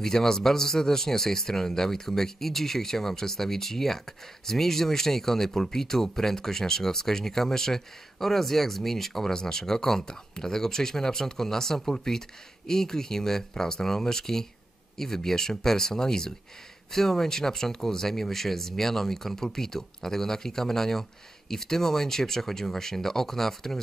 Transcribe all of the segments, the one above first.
Witam Was bardzo serdecznie, z tej strony Dawid Kubek i dzisiaj chciałem Wam przedstawić jak zmienić domyślne ikony pulpitu, prędkość naszego wskaźnika myszy oraz jak zmienić obraz naszego konta. Dlatego przejdźmy na początku na sam pulpit i kliknijmy prawą stroną myszki i wybierzmy personalizuj. W tym momencie na początku zajmiemy się zmianą ikon pulpitu, dlatego naklikamy na nią i w tym momencie przechodzimy właśnie do okna, w którym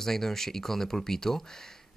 znajdują się ikony pulpitu.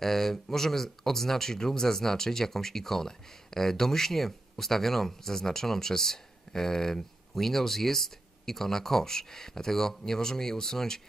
E, możemy odznaczyć lub zaznaczyć jakąś ikonę. E, domyślnie ustawioną, zaznaczoną przez e, Windows jest ikona kosz, dlatego nie możemy jej usunąć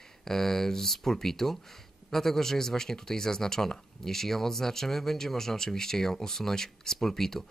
z pulpitu, dlatego że jest właśnie tutaj zaznaczona. Jeśli ją odznaczymy, będzie można oczywiście ją usunąć z pulpitu.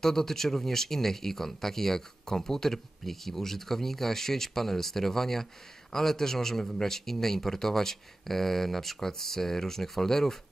To dotyczy również innych ikon, takich jak komputer, pliki użytkownika, sieć, panel sterowania, ale też możemy wybrać inne, importować na przykład z różnych folderów,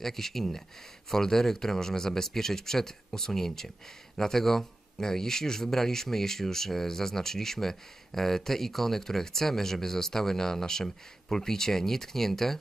jakieś inne foldery, które możemy zabezpieczyć przed usunięciem. Dlatego e, jeśli już wybraliśmy, jeśli już e, zaznaczyliśmy e, te ikony, które chcemy, żeby zostały na naszym pulpicie nietknięte,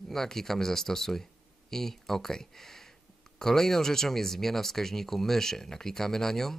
naklikamy zastosuj i OK. Kolejną rzeczą jest zmiana wskaźniku myszy. Naklikamy na nią,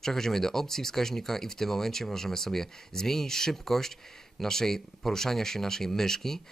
przechodzimy do opcji wskaźnika i w tym momencie możemy sobie zmienić szybkość naszej poruszania się naszej myszki.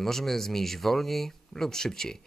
Możemy zmienić wolniej lub szybciej.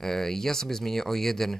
E, ja sobie zmienię o jeden,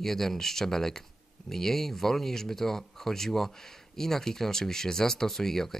jeden szczebelek mniej, wolniej, żeby to chodziło i nakliknę oczywiście zastosuj i OK.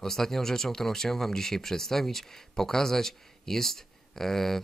Ostatnią rzeczą, którą chciałem Wam dzisiaj przedstawić, pokazać jest e,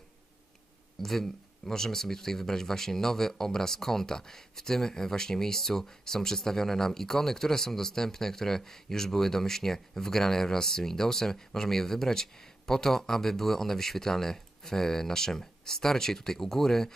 wy, możemy sobie tutaj wybrać właśnie nowy obraz konta. W tym właśnie miejscu są przedstawione nam ikony, które są dostępne, które już były domyślnie wgrane wraz z Windowsem. Możemy je wybrać po to, aby były one wyświetlane w naszym starcie tutaj u góry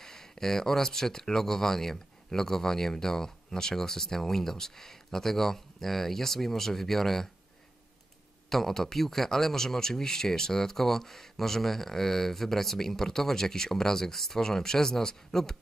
e, oraz przed logowaniem, logowaniem do naszego systemu Windows. Dlatego e, ja sobie może wybiorę tą oto piłkę, ale możemy oczywiście jeszcze dodatkowo możemy e, wybrać sobie importować jakiś obrazek stworzony przez nas lub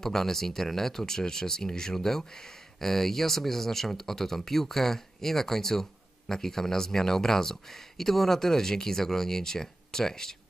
pobrany z internetu czy, czy z innych źródeł. Ja sobie zaznaczam oto tą piłkę i na końcu naklikamy na zmianę obrazu. I to było na tyle. Dzięki za oglądnięcie. Cześć.